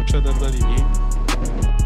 Dawno Cheddar na linii.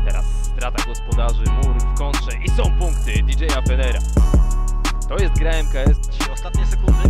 Teraz strata gospodarzy, mur w kontrze i są punkty DJ-a Fenera. To jest gra MKS. Trzy ostatnie sekundy,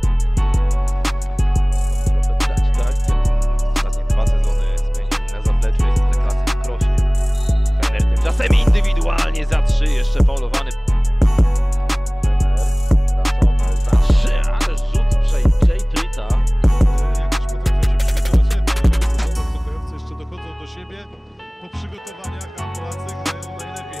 po przygotowaniach, a Polacy grają najlepiej.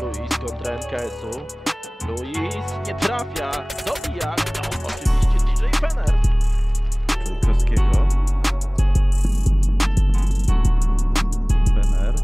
Luis kontra MKS-u. Luis nie trafia, dobija, no oczywiście DJ Fener. Czujkowskiego. Fener.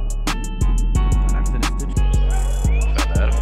Charakterystyczny. Fener.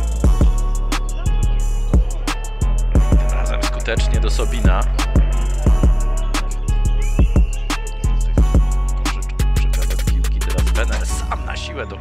Tym razem skutecznie do Sobina.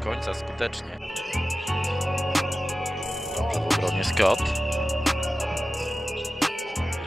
Końca skutecznie. Dobrze w obronie Scott.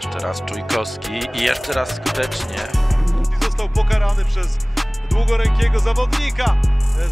Jeszcze raz Czujkowski i jeszcze raz skutecznie. Został pokarany przez długorękiego zawodnika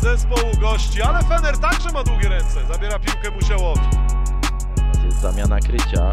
zespołu gości, ale Fener także ma długie ręce. Zabiera piłkę Musiałowi. Jest zamiana krycia.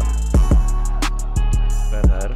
Fener.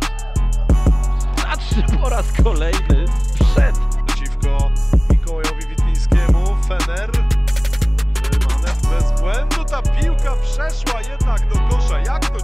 Na trzy po raz kolejny przed. Przeciwko Mikołajowi Witlińskiemu. Fener. Ta piłka przeszła jednak do kosza. Jak to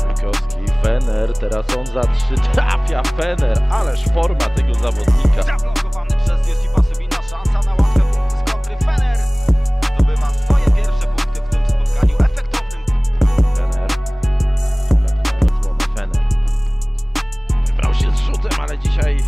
Czujkowski, Fener, teraz on za trzy trafia Fener, ależ forma tego zawodnika. Zablokowany przez Josipa Subina. Szansa na łatwe punkty z kontry. Fener zdobywa swoje pierwsze punkty w tym spotkaniu efektownym. Fener. Odsłonę Fener. Wybrał się z rzutem, ale dzisiaj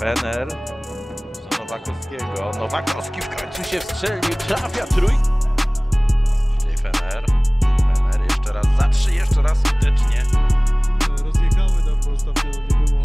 Do Nowakowskiego. Nowakowski w końcu się Strzelił, trafia trój. Dzisiaj Fener. Fener jeszcze raz za trzy, jeszcze raz skutecznie. rozjechały nam, bo ostatnio nie było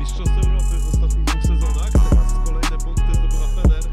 Mistrzostw Europy w ostatnich dwóch sezonach. Teraz kolejne punkty zdobywa Fener.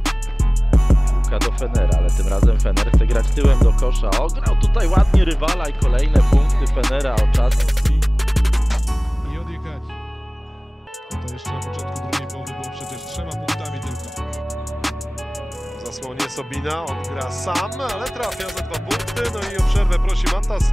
Piłka do Fenera, ale tym razem Fener chce grać tyłem do kosza. Ograł tutaj ładnie rywala i kolejne punkty Fenera o czas. i, i odjechać. To jeszcze na początku zasłonie Sobina, on gra sam, ale trafia za dwa punkty, no i o przerwę prosi Mantas.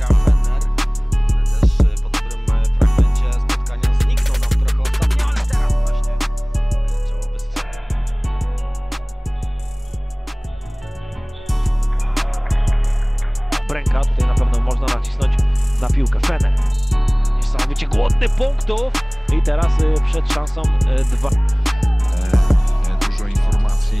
punktów i teraz y, przed szansą y, dwa. E, dużo informacji.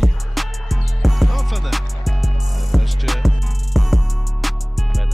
No Feder. E, wreszcie. Fener.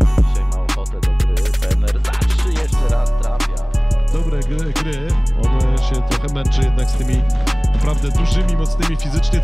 Dzisiaj ma ochotę do gry. Fener zawsze jeszcze raz trafia. Dobre gry, gry. On się trochę męczy jednak z tymi naprawdę dużymi, mocnymi fizycznie.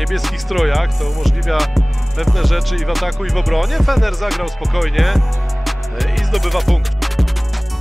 Niebieskich strojach to umożliwia pewne rzeczy i w ataku i w obronie. Fener zagrał spokojnie e, i zdobywa punkt.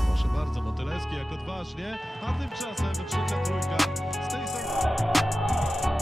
Proszę bardzo, Motylewski jak odważnie, a tymczasem trzecia trójka z tej samej...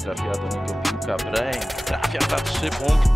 trafiła do niego piłka. Brain trafia za trzy punkty.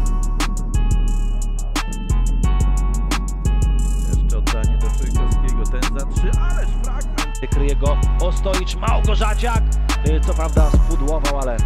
Jeszcze oddanie do Czujkowskiego. Ten za trzy, ależ fragment. kryje go Ostojcz, Małgorzaciak, y, co prawda spudłował, ale y,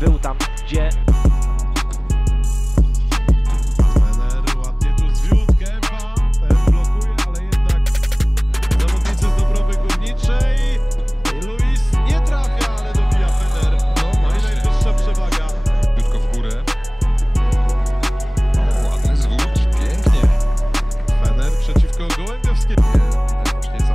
był tam, gdzie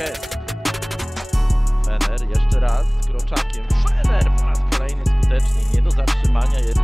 MKS. Fener jeszcze raz z Kroczakiem. Fener po raz kolejny skutecznie, nie do zatrzymania jest.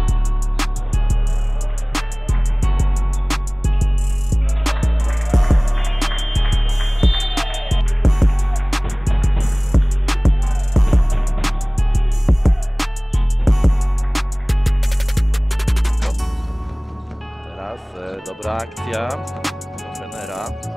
Teraz e, dobra akcja do Fenera.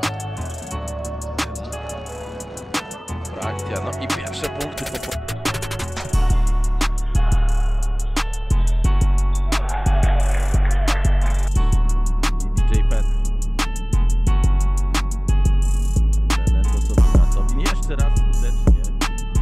Akcja, no i pierwsze punkty po...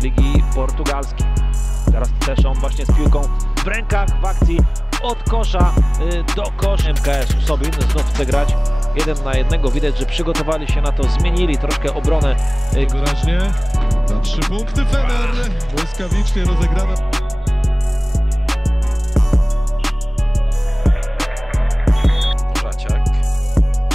Ligi Portugalskiej. Teraz też on właśnie z piłką w rękach w akcji od kosza y, do kosza. MKS Sobin znów chce grać jeden na jednego. Widać, że przygotowali się na to, zmienili troszkę obronę. Wyraźnie za trzy punkty Fener, błyskawicznie rozegrana.